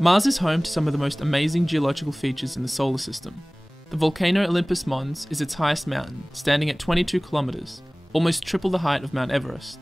Mars is home to some of the most amazing geological features in the solar system. The volcano Olympus Mons is its highest mountain, standing at 22 kilometers, almost triple the height of Mount Everest.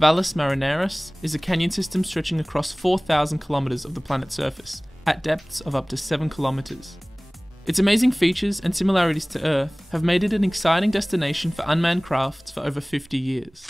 Valles Marineris is a canyon system stretching across 4,000 kilometers of the planet's surface, at depths of up to 7 kilometers. Its amazing features and similarities to Earth have made it an exciting destination for unmanned crafts for over 50 years.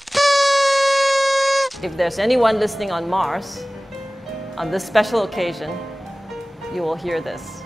If there's anyone listening on Mars, on this special occasion, you will hear this.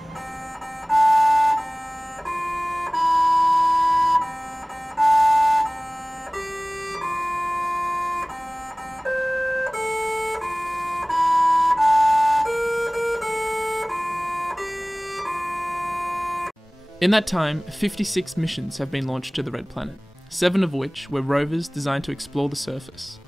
In that time, 56 missions have been launched to the Red Planet, seven of which were rovers designed to explore the surface.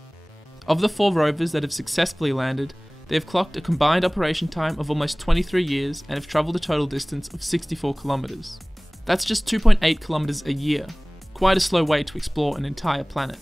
Of the four rovers that have successfully landed, they have clocked a combined operation time of almost 23 years and have travelled a total distance of 64 kilometres. That's just 2.8 kilometres a year, quite a slow way to explore an entire planet.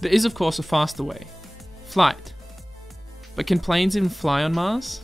There is, of course, a faster way flight. But can planes even fly on Mars?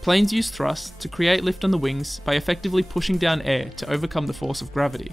Planes use thrust to create lift on the wings by effectively pushing down air to overcome the force of gravity.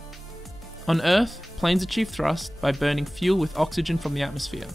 On Earth, planes achieve thrust by burning fuel with oxygen from the atmosphere,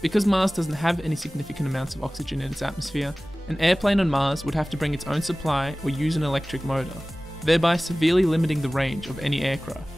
because Mars doesn't have any significant amounts of oxygen in its atmosphere, an airplane on Mars would have to bring its own supply or use an electric motor, thereby severely limiting the range of any aircraft.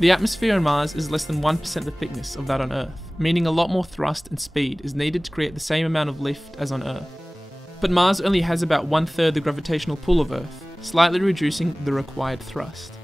The atmosphere on Mars is less than 1% the thickness of that on Earth, meaning a lot more thrust and speed is needed to create the same amount of lift as on Earth. But Mars only has about one third the gravitational pull of Earth, slightly reducing the required thrust.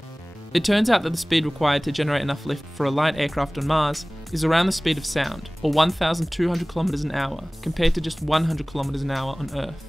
It turns out that the speed required to generate enough lift for a light aircraft on Mars is around the speed of sound, or 1,200 kilometers an hour, compared to just 100 kilometers an hour on Earth.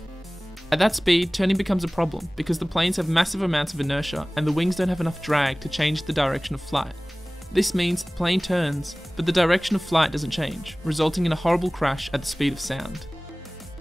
At that speed, turning becomes a problem because the planes have massive amounts of inertia and the wings don't have enough drag to change the direction of flight. This means the plane turns, but the direction of flight doesn't change, resulting in a horrible crash at the speed of sound.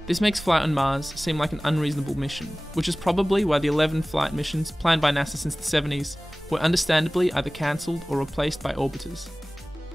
This makes flight on Mars seem like an unreasonable mission, which is probably why the 11 flight missions planned by NASA since the 70s were understandably either cancelled or replaced by orbiters.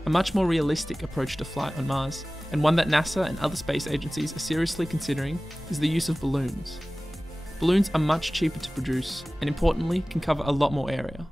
A much more realistic approach to flight on Mars, and one that NASA and other space agencies are seriously considering, is the use of balloons. Balloons are much cheaper to produce, and importantly, can cover a lot more area.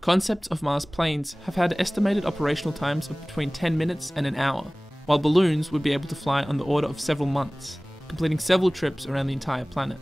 Concepts of Mars planes have had estimated operational times of between 10 minutes and an hour, while balloons would be able to fly on the order of several months, completing several trips around the entire planet.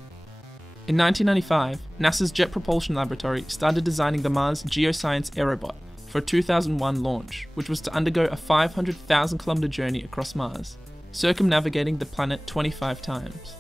In 1995, NASA's Jet Propulsion Laboratory started designing the Mars Geoscience Aerobot for a 2001 launch, which was to undergo a 500,000 kilometer journey across Mars, circumnavigating the planet 25 times.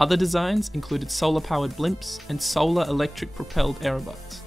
Other designs included solar powered blimps and solar electric propelled aerobots.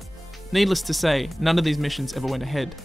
Needless to say, none of these missions ever went ahead.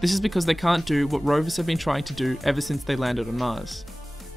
This is because they can't do what rovers have been trying to do ever since they landed on Mars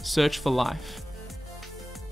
search for life.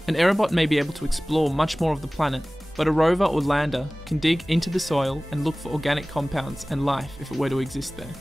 An aerobot may be able to explore much more of the planet, but a rover or lander can dig into the soil and look for organic compounds and life if it were to exist there.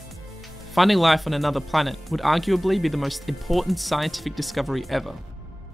Finding life on another planet would arguably be the most important scientific discovery ever.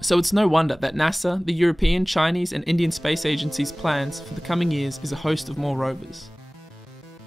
So it's no wonder that NASA, the European, Chinese, and Indian space agencies' plans for the coming years is a host of more rovers.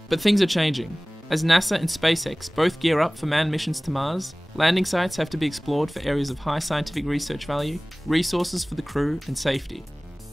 But things are changing. As NASA and SpaceX both gear up for manned missions to Mars, landing sites have to be explored for areas of high scientific research value, resources for the crew, and safety.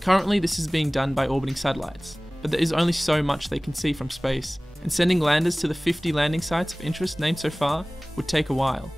Currently, this is being done by orbiting satellites, but there is only so much they can see from space, and sending landers to the 50 landing sites of interest named so far would take a while.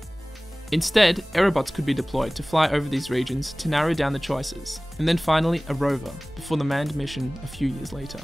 Instead, aerobots could be deployed to fly over these regions to narrow down the choices, and then finally a rover before the manned mission a few years later.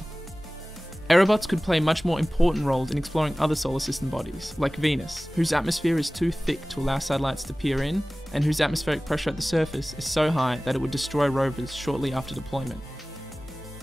Aerobots could play much more important roles in exploring other solar system bodies, like Venus, whose atmosphere is too thick to allow satellites to peer in, and whose atmospheric pressure at the surface is so high that it would destroy rovers shortly after deployment.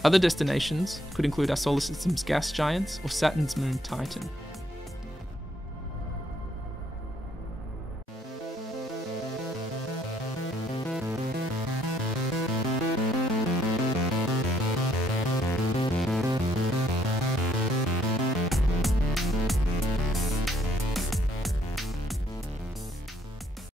Other destinations could include our solar system's gas giants or Saturn's moon Titan.